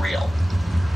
Real.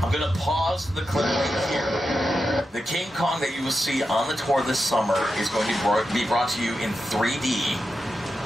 I'm gonna pause the clip right here. The King Kong that you will see on the tour this summer is going to be brought to you in 3D,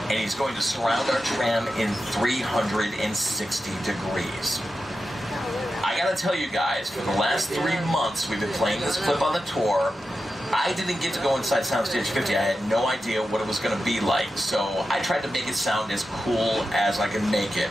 and he's going to surround our tram in 360 degrees. I gotta tell you guys, for the last three months we've been playing this clip on the tour, I didn't get to go inside Soundstage 50. I had no idea what it was gonna be like, so I tried to make it sound as cool as I could make it.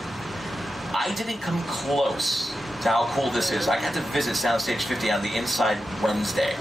I didn't come close to how cool this is. I got to visit Soundstage 50 on the inside Wednesday.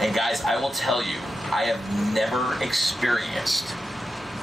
And guys, I will tell you, I have never experienced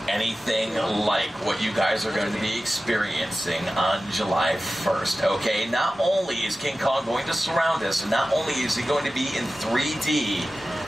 anything like what you guys are going to be experiencing on July 1st. Okay, not only is King Kong going to surround us, not only is he going to be in 3D,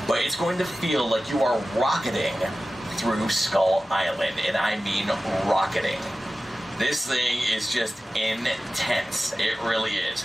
but it's going to feel like you are rocketing through Skull Island, and I mean rocketing. This thing is just intense. It really is.